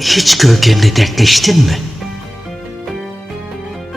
Hiç gölgenle dertleştin mi?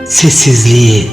Sessizliği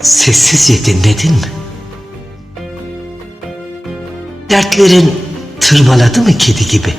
sessizce dinledin mi? Dertlerin tırmaladı mı kedi gibi?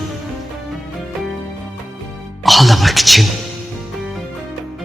Ağlamak için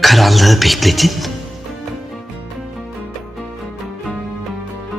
karanlığı bekledin mi?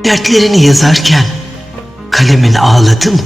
Dertlerini yazarken kalemin ağladı mı?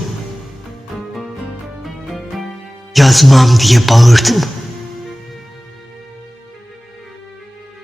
Yazmam diye bağırdı mı?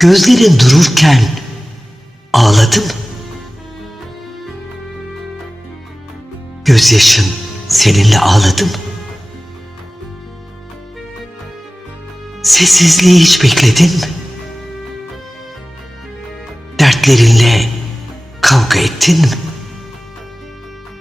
Gözlerin dururken ağladı mı? Gözyaşın seninle ağladı mı? Sessizliği hiç bekledin mi? Dertlerinle kavga ettin mi?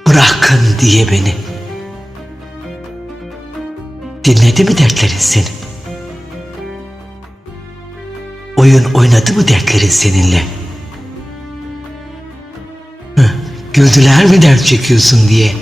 Bırakın diye beni. Dinledi mi dertlerin seni? Oyun oynadı mı dertlerin seninle? Hı, güldüler mi dert çekiyorsun diye?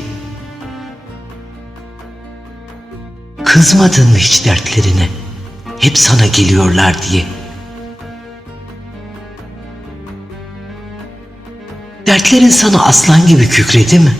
Kızmadın mı hiç dertlerine? Hep sana geliyorlar diye. Dertlerin sana aslan gibi kükredi mi?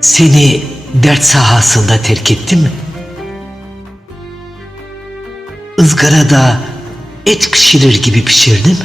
Seni dert sahasında terk etti mi? ızgarada et pişirir gibi pişirdi mi?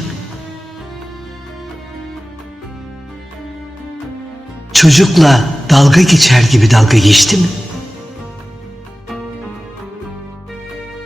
Çocukla dalga geçer gibi dalga geçti mi?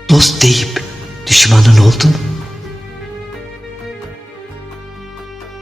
Dost deyip düşmanın oldu mu?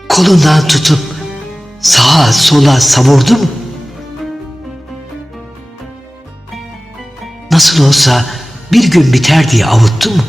Kolundan tutup sağa sola savurdu mu? Nasıl olsa bir gün biter diye avuttu mu?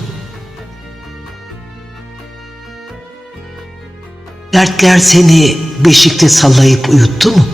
Dertler seni beşikte sallayıp uyuttu mu?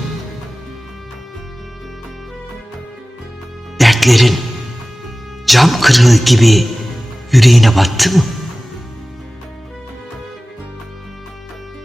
Dertlerin cam kırığı gibi yüreğine battı mı?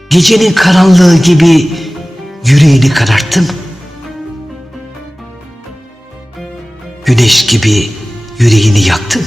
Gecenin karanlığı gibi yüreğini kararttı mı? Güneş gibi yüreğini yaktı mı?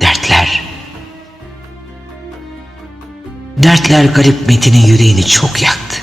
Dertler. Dertler garip Metin'in yüreğini çok yaktı.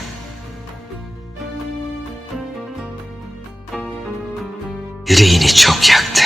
Yüreğini çok yaktı.